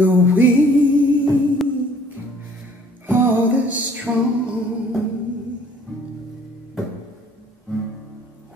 the weak or the strong.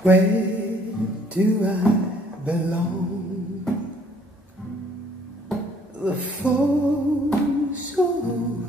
Where do I belong? The false or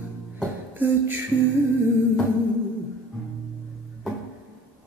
the true?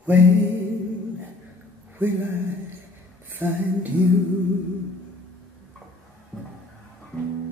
When will I find you?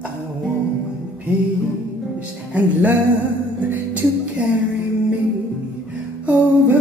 I want peace and love to carry me over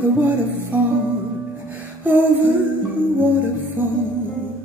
the waterfall, over the waterfall.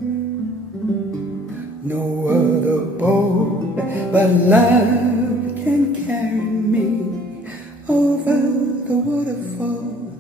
No other boat but love can carry me over the waterfall,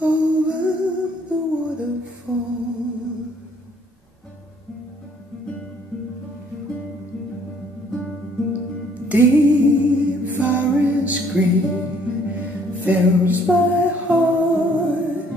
over the waterfall. Deep forest green fills my heart.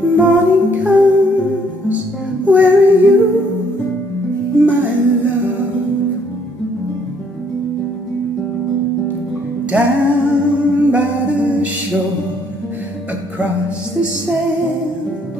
Morning comes, where are you, my love? Down by the shore, across the sand.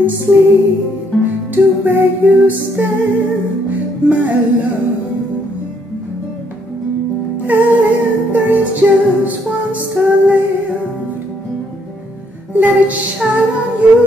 Footprints lead to where you stand, my love. And there is just one star left, let it shine on you.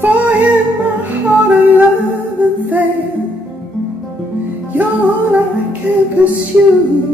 For in my heart of love and faith, you're all I can pursue.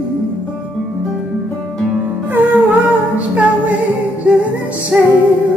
I watch my waves and it sands.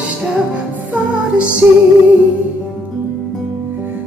I'm pushed out far to sea.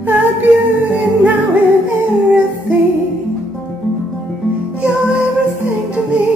A beauty now in everything. You're everything to me.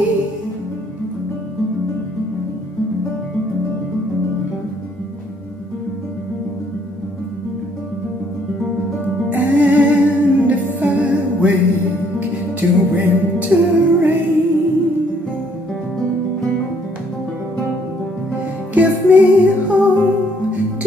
And if I wake to winter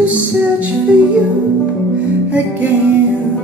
to search for you again.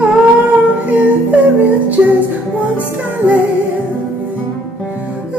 Oh, if there is just one star left,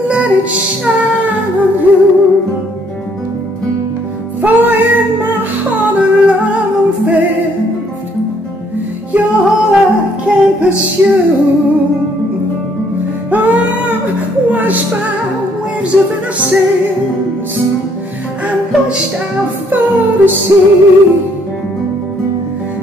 let it shine on you. For in my heart of love unfelt, you're all I can pursue. Oh, washed by waves of innocence, Pushed out for to see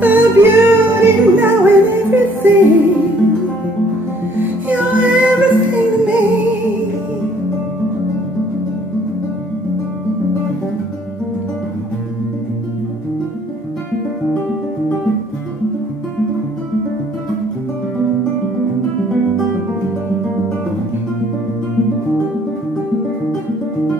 the beauty now in everything.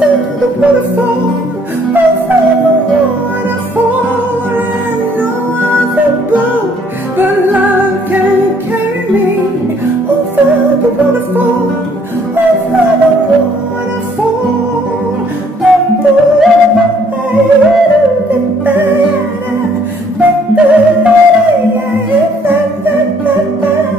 The waterfall